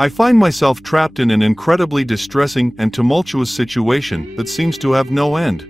I find myself trapped in an incredibly distressing and tumultuous situation that seems to have no end.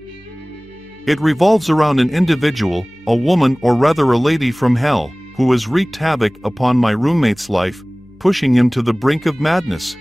It revolves around an individual, a woman or rather a lady from hell, who has wreaked havoc upon my roommate's life, pushing him to the brink of madness.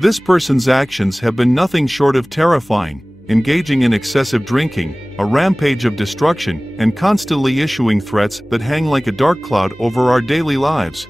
This person's actions have been nothing short of terrifying, engaging in excessive drinking, a rampage of destruction, and constantly issuing threats that hang like a dark cloud over our daily lives.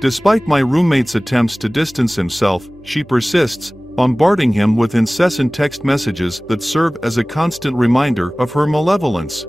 Despite my roommate's attempts to distance himself, she persists, bombarding him with incessant text messages that serve as a constant reminder of her malevolence.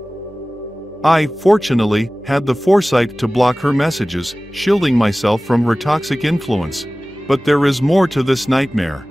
I, fortunately, had the foresight to block her messages, shielding myself from her toxic influence. But there is more to this nightmare.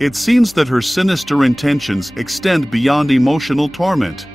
It seems that her sinister intentions extend beyond emotional torment.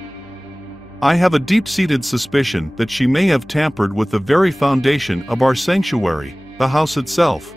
I have a deep-seated suspicion that she may have tampered with the very foundation of our sanctuary, the house itself.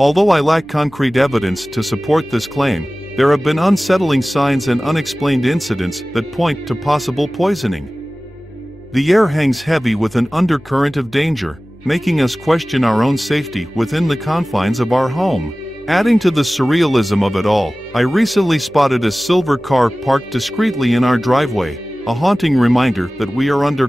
Although I lack concrete evidence to support this claim, there have been unsettling signs and unexplained incidents that point to possible poisoning. The air hangs heavy with an undercurrent of danger, making us question our own safety within the confines of our home. Adding to the surrealism of it all, I recently spotted a silver car parked discreetly in our driveway, a haunting reminder that we are under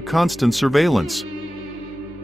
constant surveillance.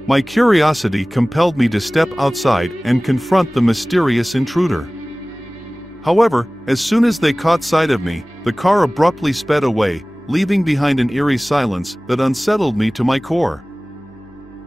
My curiosity compelled me to step outside and confront the mysterious intruder. However, as soon as they caught sight of me, the car abruptly sped away, leaving behind an eerie silence that unsettled me to my core.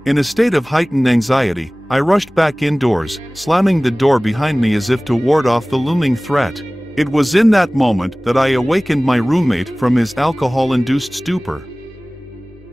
In a state of heightened anxiety, I rushed back indoors, slamming the door behind me as if to ward off the looming threat. It was in that moment that I awakened my roommate from his alcohol-induced stupor.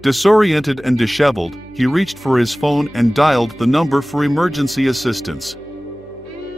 Disoriented and disheveled, he reached for his phone and dialed the number for emergency assistance.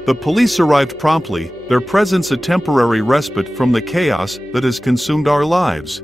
The police arrived promptly, their presence a temporary respite from the chaos that has consumed our lives.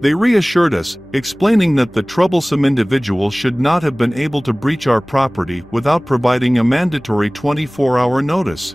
They reassured us, explaining that the troublesome individual should not have been able to breach our property without providing a mandatory 24-hour notice.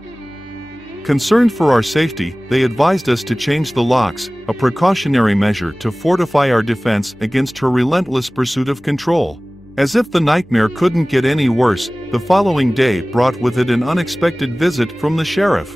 Concerned for our safety, they advised us to change the locks, a precautionary measure to fortify our defense against her relentless pursuit of control. As if the nightmare couldn't get any worse, the following day brought with it an unexpected visit from the sheriff.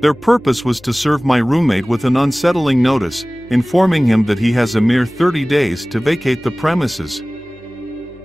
Their purpose was to serve my roommate with an unsettling notice, informing him that he has a mere 30 days to vacate the premises.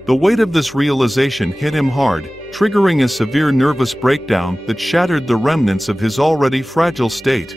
The weight of this realization hit him hard, triggering a severe nervous breakdown that shattered the remnants of his already fragile state.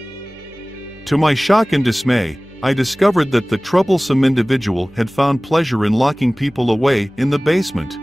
To my shock and dismay, I discovered that the troublesome individual had found pleasure in locking people away in the basement.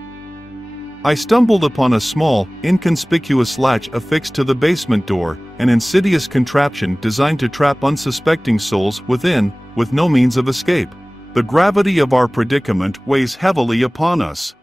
I stumbled upon a small, inconspicuous latch affixed to the basement door, an insidious contraption designed to trap unsuspecting souls within, with no means of escape. The gravity of our predicament weighs heavily upon us.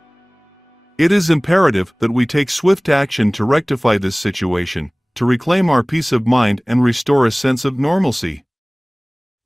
It is imperative that we take swift action to rectify this situation, to reclaim our peace of mind and restore a sense of normalcy.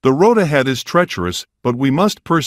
The road ahead is treacherous, but we must persevere.